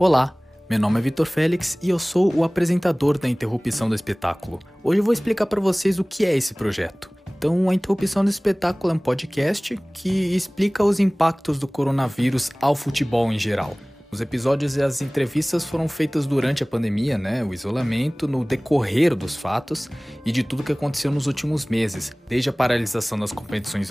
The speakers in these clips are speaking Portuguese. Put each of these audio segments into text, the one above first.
Olá, meu nome é Vitor Félix e eu sou o apresentador da Interrupção do Espetáculo. Hoje eu vou explicar para vocês o que é esse projeto. Então, a Interrupção do Espetáculo é um podcast que explica os impactos do coronavírus ao futebol em geral. Os episódios e as entrevistas foram feitas durante a pandemia, né, o isolamento, no decorrer dos fatos e de tudo que aconteceu nos últimos meses, desde a paralisação das competições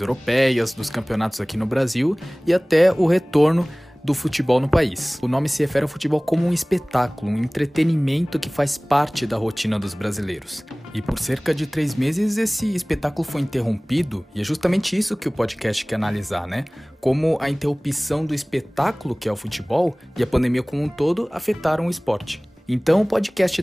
europeias, dos campeonatos aqui no Brasil e até o retorno do futebol no país. O nome se refere ao futebol como um espetáculo, um entretenimento que faz parte da rotina dos brasileiros. E por cerca de três meses esse espetáculo foi interrompido, e é justamente isso que o podcast quer analisar, né? Como a interrupção do espetáculo, que é o futebol, e a pandemia como um todo afetaram o esporte. Então o podcast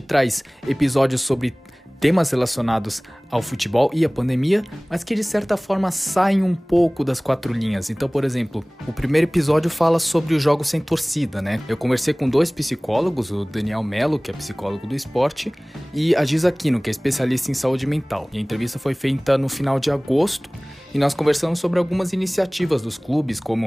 traz episódios sobre temas relacionados ao futebol e à pandemia, mas que de certa forma saem um pouco das quatro linhas. Então, por exemplo, o primeiro episódio fala sobre os jogos sem torcida, né? Eu conversei com dois psicólogos, o Daniel Mello, que é psicólogo do esporte, e a Giz Aquino, que é especialista em saúde mental. E a entrevista foi feita no final de agosto e nós conversamos sobre algumas iniciativas dos clubes, como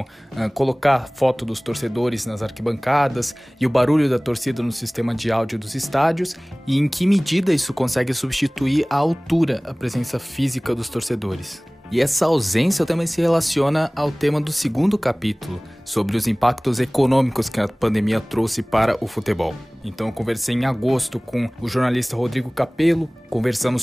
uh, colocar foto dos torcedores nas arquibancadas e o barulho da torcida no sistema de áudio dos estádios, e em que medida isso consegue substituir a altura, a presença física dos torcedores. E essa ausência também se relaciona ao tema do segundo capítulo, sobre os impactos econômicos que a pandemia trouxe para o futebol. Então eu conversei em agosto com o jornalista Rodrigo Capello, conversamos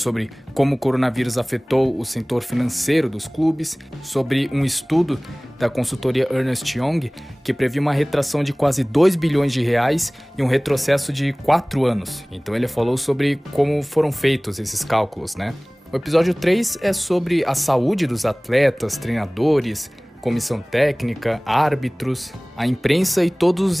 sobre como o coronavírus afetou o setor financeiro dos clubes, sobre um estudo da consultoria Ernest Young que previa uma retração de quase 2 bilhões de reais e um retrocesso de 4 anos. Então ele falou sobre como foram feitos esses cálculos, né? O episódio 3 é sobre a saúde dos atletas, treinadores, comissão técnica, árbitros, a imprensa e todos os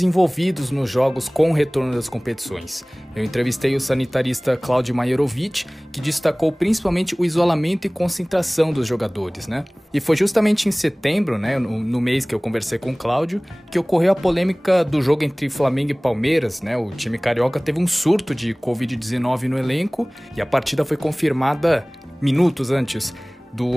envolvidos nos jogos com o retorno das competições. Eu entrevistei o sanitarista Claudio Maierovic, que destacou principalmente o isolamento e concentração dos jogadores, né? E foi justamente em setembro, né, no, mês que eu conversei com o Cláudio, que ocorreu a polêmica do jogo entre Flamengo e Palmeiras, né? O time carioca teve um surto de Covid-19 no elenco e a partida foi confirmada minutos antes do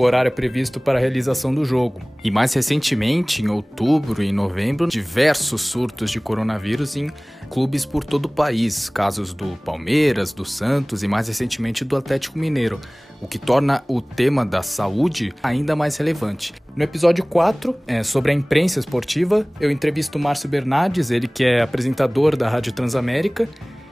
horário previsto para a realização do jogo. E mais recentemente, em outubro e novembro, diversos surtos de coronavírus em clubes por todo o país, casos do Palmeiras, do Santos e mais recentemente do Atlético Mineiro, o que torna o tema da saúde ainda mais relevante. No episódio 4, é, sobre a imprensa esportiva, eu entrevisto o Márcio Bernardes, ele que é apresentador da Rádio Transamérica,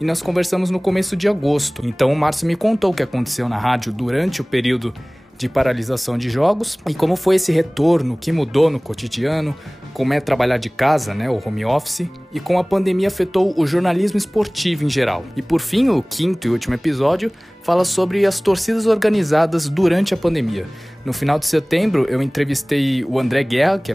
e nós conversamos no começo de agosto. Então o Márcio me contou o que aconteceu na rádio durante o período de paralisação de jogos e como foi esse retorno, o que mudou no cotidiano, como é trabalhar de casa, né, o home office, e como a pandemia afetou o jornalismo esportivo em geral. E por fim, o quinto e último episódio fala sobre as torcidas organizadas durante a pandemia. No final de setembro, eu entrevistei o André Guerra, que é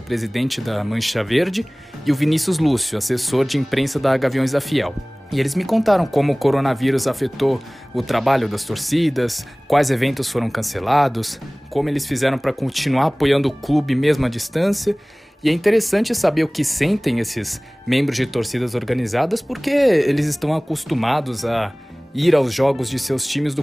presidente da Mancha Verde, e o Vinícius Lúcio, assessor de imprensa da Gaviões da Fiel. E eles me contaram como o coronavírus afetou o trabalho das torcidas, quais eventos foram cancelados, como eles fizeram para continuar apoiando o clube mesmo à distância. E é interessante saber o que sentem esses membros de torcidas organizadas, porque eles estão acostumados a ir aos jogos de seus times do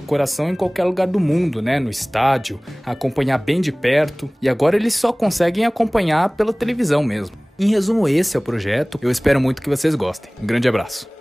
coração em qualquer lugar do mundo, né, no estádio, acompanhar bem de perto, e agora eles só conseguem acompanhar pela televisão mesmo. Em resumo, esse é o projeto. Eu espero muito que vocês gostem. Um grande abraço.